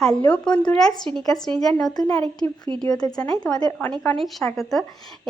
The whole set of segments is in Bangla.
হ্যালো বন্ধুরা, শ্রীনিকা শ্রীজার নতুন আরেকটি ভিডিওতে জানাই তোমাদের অনেক অনেক স্বাগত।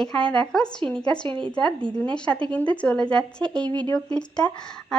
এখানে দেখো শ্রীনিকা শ্রীনিজা দিদুনের সাথে কিন্তু চলে যাচ্ছে এই ভিডিও ক্লিপটা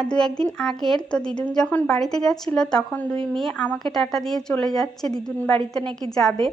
দু একদিন আগের, তো দিদুন যখন বাড়িতে যাচ্ছিল, তখন দুই মেয়ে আমাকে টাটা দিয়ে চলে যাচ্ছে, দিদুন বাড়িতে নাকি যাবে।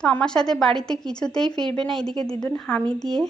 তো আমার সাথে বাড়িতে কিছুতেই ফিরবে না, এদিকে দিদুন হামি দিয়ে।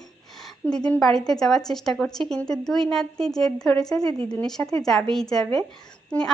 দিদুন বাড়িতে যাওয়ার চেষ্টা করছে, কিন্তু দুই নাতনি জেদ ধরেছে যে দিদুনের সাথে যাবেই যাবে।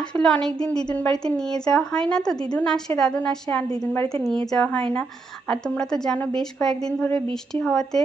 আসলে অনেক দিন দিদুন বাড়িতে নিয়ে যাওয়া হয় না, তো দিদুন আসে, দাদুন আসে, আর দিদুন বাড়িতে নিয়ে যাওয়া হয় না। আর তোমরা তো জানো, বেশ কয়েকদিন ধরে বৃষ্টি হওয়াতে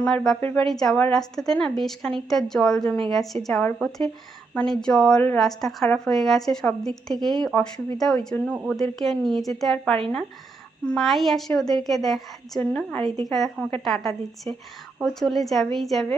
আমার বাপের বাড়ি যাওয়ার রাস্তাতে না বেশ খানিকটা জল জমে গেছে। যাওয়ার পথে মানে জল, রাস্তা খারাপ হয়ে গেছে, সব দিক থেকেই অসুবিধা, ওই জন্য ওদেরকে নিয়ে যেতে আর পারি না। মাই আসে ওদেরকে দেখার জন্য আর এদিকে দেখো আমাকে টাটা দিচ্ছে। ও চলে যাবেই যাবে।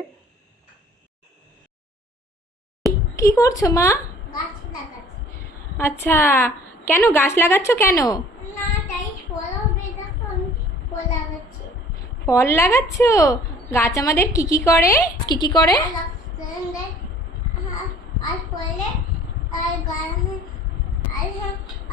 কি করছ মা? আচ্ছা কেন গাছ লাগাচ্ছ কেন? ফল লাগাচ্ছ। গাছ আমাদের কি কি করে? কি কি করে? হ্যাঁ,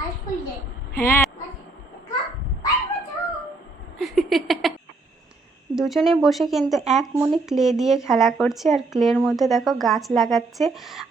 আর ফুল দেয় হ্যাঁ আর খা পাই বাঁচাও দুজনে বসে কিন্তু এক মনে ক্লে দিয়ে খেলা করছে আর ক্লের মধ্যে দেখো গাছ লাগাচ্ছে।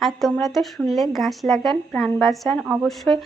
আর তোমরা তো শুনলে, গাছ লাগান, প্রাণ বাঁচান, অবশ্যই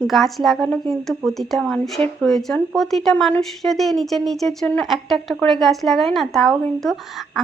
গাছ লাগানো কিন্তু প্রতিটা মানুষের প্রয়োজন। প্রতিটা মানুষ যদি নিজের নিজের জন্য একটা একটা করে গাছ লাগায় না, তাও কিন্তু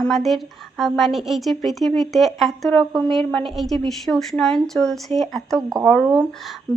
আমাদের মানে এই যে পৃথিবীতে এত রকমের মানে এই যে বিশ্ব উষ্ণায়ন চলছে, এত গরম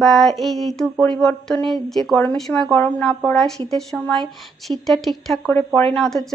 বা এই ঋতু পরিবর্তনে যে গরমের সময় গরম না পড়া শীতের সময় শীতটা ঠিকঠাক করে পড়ে না, অথচ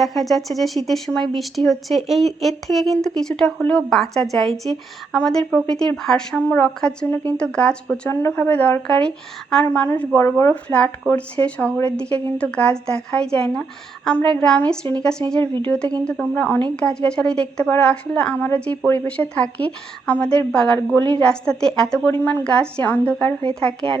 দেখা যাচ্ছে যে শীতের সময় বৃষ্টি হচ্ছে, এই, এর থেকে কিন্তু কিছুটা হলেও বাঁচা যায় যে আমাদের প্রকৃতির ভারসাম্য রক্ষার জন্য কিন্তু গাছ প্রচণ্ডভাবে দরকারি। আর মানুষ বড় বড় ফ্ল্যাট করছে, শহরের দিকে কিন্তু গাছ দেখাই যায় না। আমরা গ্রামে শ্রেণিকা শ্রেণীজের ভিডিওতে কিন্তু তোমরা অনেক গাছগাছালি দেখতে পারো। আসলে আমরা যেই পরিবেশে থাকি, আমাদের বাগার গলির রাস্তাতে এত পরিমাণ গাছ যে অন্ধকার হয়ে থাকে, আর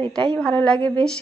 এটাই ভালো লাগে বেশ।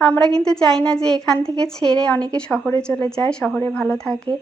আমরা কিন্তু চাই না যে এখান থেকে ছেড়ে অনেকে শহরে চলে যায়, শহরে ভালো থাকে।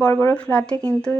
বড় বড় ফ্ল্যাটে কিন্তু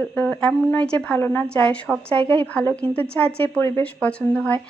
এমন নয় যে ভালো না যায় সব জায়গায় ভালো কিন্তু যার যে পরিবেশ পছন্দ হয়।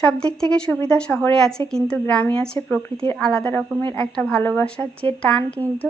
সব দিক থেকে সুবিধা শহরে আছে কিন্তু গ্রামে আছে প্রকৃতির আলাদা রকমের একটা ভালোবাসার যে টান কিন্তু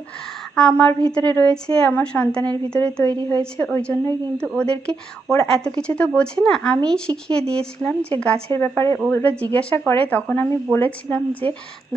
আমার ভিতরে রয়েছে, আমার সন্তানের ভিতরে তৈরি হয়েছে, ওই জন্যই কিন্তু ওদেরকে, ওরা এত কিছু তো বোঝে না। আমিই শিখিয়ে দিয়েছিলাম যে গাছের ব্যাপারে ওরা জিজ্ঞাসা করে, তখন আমি বলেছিলাম যে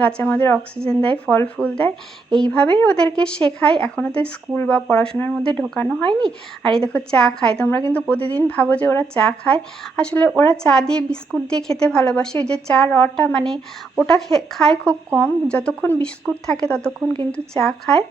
গাছ আমাদের অক্সিজেন দেয়, ফল, ফুল দেয়, এইভাবেই ওদেরকে শেখাই এখনও তো স্কুল বা পড়াশোনার মধ্যে ঢোকানো হয়নি। আর এই দেখো চা খায়। তোমরা কিন্তু প্রতিদিন ভাবো যে ওরা চা খায়। আসলে ওরা চা দিয়ে বিস্কুট দিয়ে খেতে ভালোবাসে। ওই যে চা রটা মানে ওটা খায় খুব কম। যতক্ষণ বিস্কুট থাকে ততক্ষণ কিন্তু চা খায়।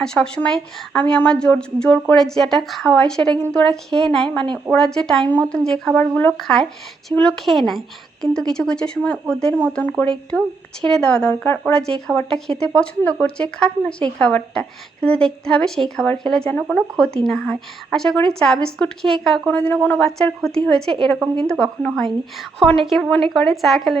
আর সবসময় আমি আমার জোর জোর করে যেটা খাওয়াই সেটা কিন্তু ওরা খেয়ে নেয়। মানে ওরা যে টাইম মতন যে খাবারগুলো খায় সেগুলো খেয়ে নেয়। কিন্তু কিছু কিছু সময় ওদের মতন করে একটু ছেড়ে দেওয়া দরকার। ওরা যে খাবারটা খেতে পছন্দ করছে খাক না সেই খাবারটা। শুধু দেখতে হবে সেই খাবার খেলে যেন কোনো ক্ষতি না হয়। আশা করি চা বিস্কুট খেয়ে কা- কোনোদিনও কোনো বাচ্চার ক্ষতি হয়েছে, এরকম কিন্তু কখনো হয়নি। অনেকে মনে করে চা খেলে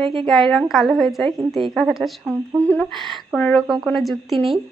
নাকি গায়ের রং কালো হয়ে যায়, কিন্তু এই কথাটা সম্পূর্ণ কোনো রকম কোনো যুক্তি নেই।